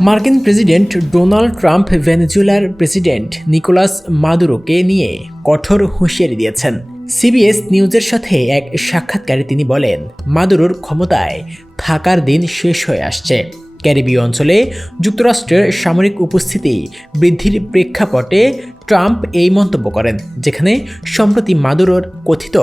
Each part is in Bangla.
মার্কিন প্রেসিডেন্ট ডোনাল্ড ট্রাম্প ভেনেজুয়েলার প্রেসিডেন্ট নিকোলাস মাদুরোকে নিয়ে কঠোর হুঁশিয়ারি দিয়েছেন। সিবিএস নিউজের সাথে এক সাক্ষাৎকারে তিনি বলেন, মাদুরোর ক্ষমতায় থাকার দিন শেষ হয়ে আসছে। ক্যারিবীয় অঞ্চলে যুক্তরাষ্ট্রের সামরিক উপস্থিতি বৃদ্ধির প্রেক্ষাপটে ট্রাম্প এই মন্তব্য করেন, যেখানে সম্প্রতি মাদুরোর কথিত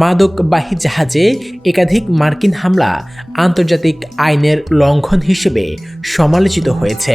মাদকবাহী জাহাজে একাধিক মার্কিন হামলা আন্তর্জাতিক আইনের লঙ্ঘন হিসেবে সমালোচিত হয়েছে।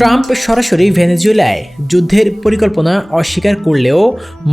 ট্রাম্প সরাসরি ভেনেজুয়েলায় যুদ্ধের পরিকল্পনা অস্বীকার করলেও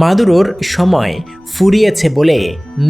মাদুরোর সময় ফুরিয়েছে বলে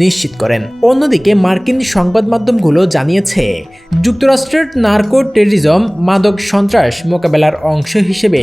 নিশ্চিত করেন। অন্যদিকে মার্কিন সংবাদ মাধ্যমগুলো জানিয়েছে, যুক্তরাষ্ট্রের নার্কো টেরিজম মাদক সন্ত্রাস মোকাবেলার অংশ হিসেবে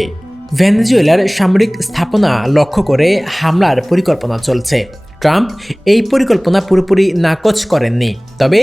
ভেনেজুয়েলার সামরিক স্থাপনা লক্ষ্য করে হামলার পরিকল্পনা চলছে। ট্রাম্প এই পরিকল্পনা পুরোপুরি নাকচ করেননি। তবে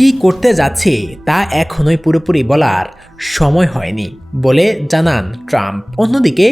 কি করতে যাচ্ছে তা এখনোই পুরোপুরি বলার সময় হয়নি বলে জানান ট্রাম্প। অন্যদিকে,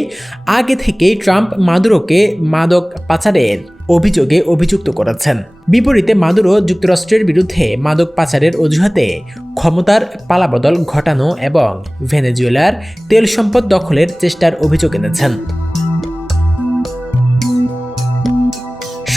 আগে থেকেই ট্রাম্প মাদুরোকে মাদক পাচারের অভিযোগে অভিযুক্ত করেছেন। বিপরীতে মাদুরো যুক্তরাষ্ট্রের বিরুদ্ধে মাদক পাচারের অজুহাতে ক্ষমতার পালাবদল ঘটানো এবং ভেনেজুয়েলার তেল সম্পদ দখলের চেষ্টার অভিযোগ এনেছেন।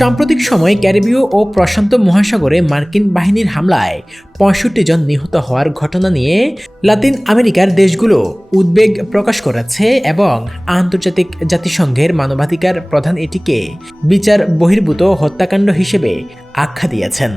সাম্প্রতিক সময়ে ক্যারিবীয় ও প্রশান্ত মহাসাগরে মার্কিন বাহিনীর হামলায় পঁয়ষট্টি জন নিহত হওয়ার ঘটনা নিয়ে লাতিন আমেরিকার দেশগুলো উদ্বেগ প্রকাশ করেছে এবং আন্তর্জাতিক জাতিসংঘের মানবাধিকার প্রধান এটিকে বিচার বহির্ভূত হত্যাকাণ্ড হিসেবে আখ্যা দিয়েছেন।